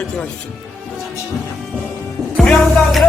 화이팅 하십시오. 한국 사람들은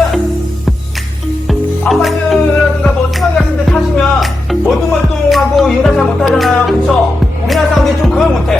아파트라든가 뭐 승강 같은 데 타시면 멀뚱멀뚱하고 인사 잘 못하잖아요. 그쵸? 우리나라 사람들이 좀 그걸 못해.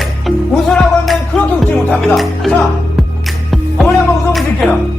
웃으라고 하면 그렇게 웃지 못합니다. 자, 어머니 한번 웃어보실게요.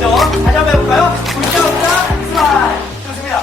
되시죠? 다시 한번 해볼까요? 웃자, 웃자. 스마일. 좋습니다.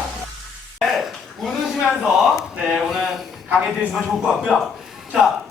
네, 웃으시면서 네, 오늘 강의 들으시면 좋을 것 같고요. 자,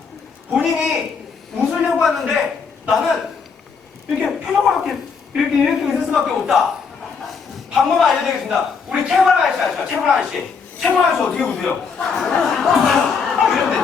본인이 웃으려고 하는데 나는 이렇게 표정을 이렇게 이렇게 이렇게 웃을 수밖에 없다. 방법 알려드리겠습니다. 우리 채물 아저씨 아시죠? 채물 아저씨. 채물 아저씨 어떻게 웃어요? 이러면 돼.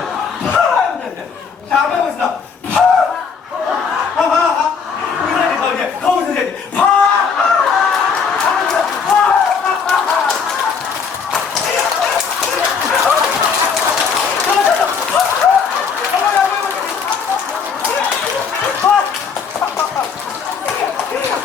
파! 이러면 되는데. 자, 한번 해보겠습니다. 파! 파! 파! 파! 웃어야지, 더 이제. 더 웃으셔야지. 파!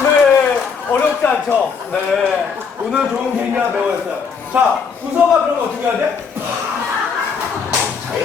네, 어렵지 않죠? 네. 오늘 좋은 개인기 하나 배웠어요. 자, 웃어봐 그러면 어떻게 해야 돼?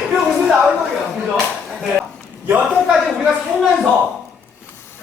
그 웃음이 나올 거예요. 그죠? 네. 여태까지 우리가 살면서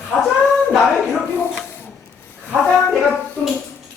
가장 나를 괴롭히고 가장 내가 좀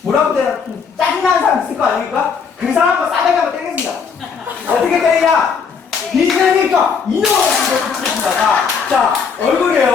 뭐라고 해야 좀 짜증나는 사람 있을 거 아닙니까? 그 사람과 싸대기 한번 때리겠습니다. 어떻게 때리냐? 비슷하니까 이놈을 때리겠습니다. 자, 자, 얼굴이에요.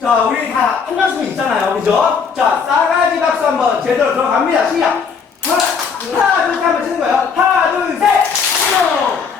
자, 자, 우리 다한 명씩 있잖아요. 그죠? 자, 싸가지 박수 한번 제대로 들어갑니다. 시작! 하나, 하나, 둘, 셋 한번 치는 거예요. 하나, 둘, 셋!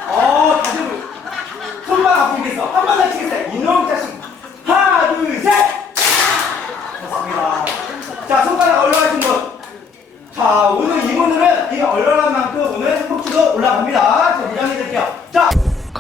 어, 한번. 손만 아프겠어. 한 번 더 치겠어요. 이놈 자식. 하나, 둘, 셋! 좋습니다. 자, 손가락 얼려하신 분. 자, 오늘 이분들은 이 얼려한 만큼 오늘 스포츠도 올라갑니다.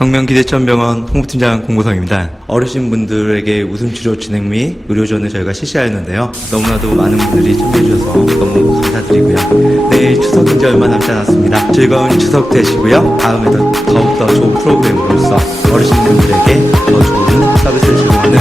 광명기대천병원 홍보팀장 공보성입니다. 어르신 분들에게 웃음치료 진행 및 의료지원을 저희가 실시하였는데요. 너무나도 많은 분들이 참여해주셔서 너무 감사드리고요. 내일 추석 이제 얼마 남지 않았습니다. 즐거운 추석 되시고요. 다음에도 더욱더 좋은 프로그램으로서 어르신분들에게 더 좋은 서비스를 제공하는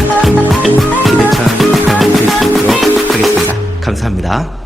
기대천 병원이 될 수 있도록 하겠습니다. 감사합니다.